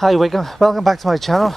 Hi, welcome, welcome back to my channel.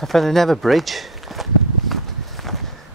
I found another bridge,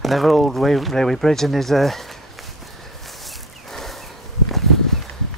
another old way, railway bridge, and there's a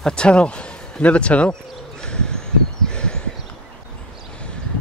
a tunnel, another tunnel,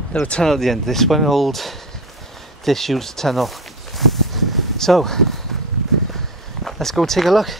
another tunnel at the end. This one old disused tunnel. So let's go take a look.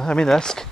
I'm in Usk.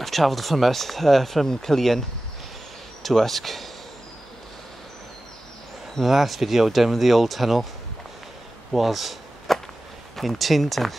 I've travelled from us uh, from Killeen to Usk. the last video with the old tunnel was in Tintern.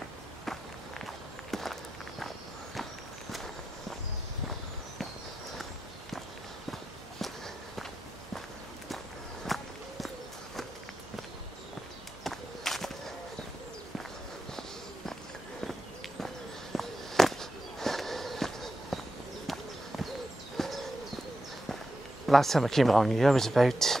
Last time I came along here was about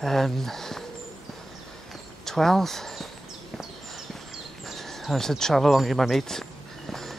um, 12 I was travel along with my mate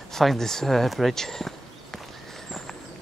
find this uh, bridge.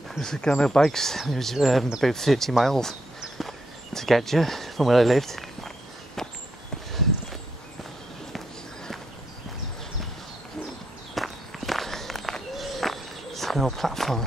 It was a on our bikes it was um, about 30 miles to get you from where I lived. Old platform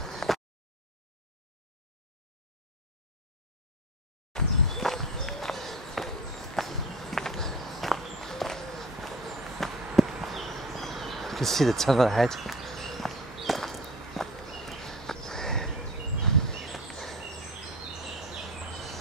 You can see the tunnel ahead.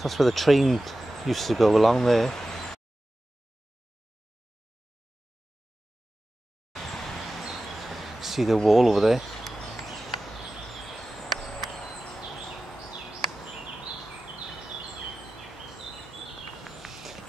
That's where the train used to go along there. See the wall over there.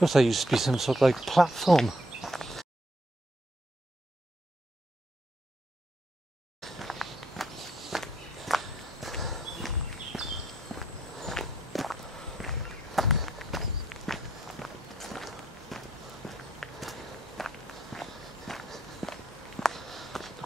Looks like used to be some sort of like platform.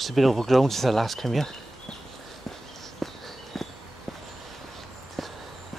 Looks a bit overgrown since I last came here.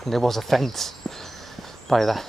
And there was a fence by that.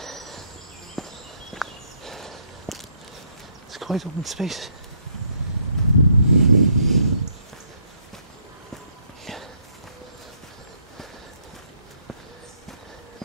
It's quite open space.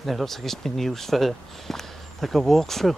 Now it looks like it's been used for like a walkthrough.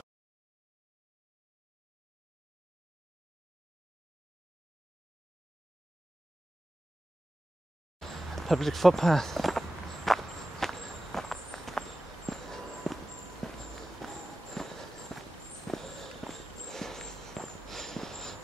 Public footpath.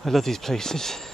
I love these places.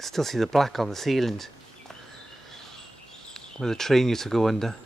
Still see the black on the ceiling where the train used to go under.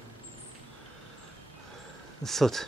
The soot.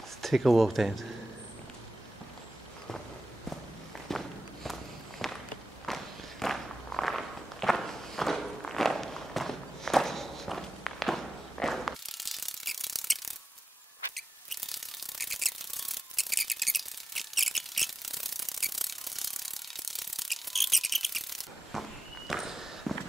Let's take a walk down.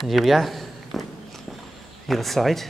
And here we are, the other side.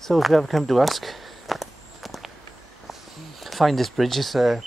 So if you ever come to Usk, find this bridge, it's uh,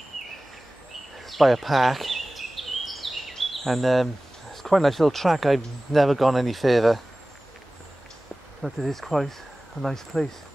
by a park. and um, it's quite a nice little track. I've never gone any further, but it is quite a nice place.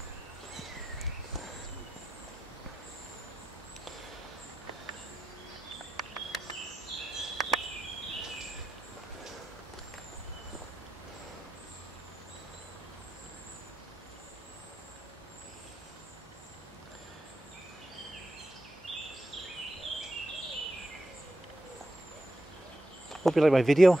Hope you like my video.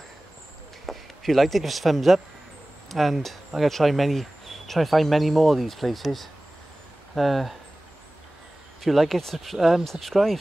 If you liked it, give us a thumbs up. And I'm gonna try many, try and find many more of these places. Uh, if you like it, um, subscribe.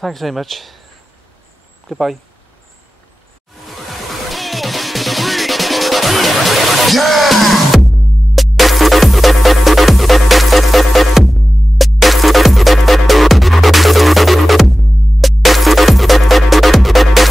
Thanks very much. Goodbye.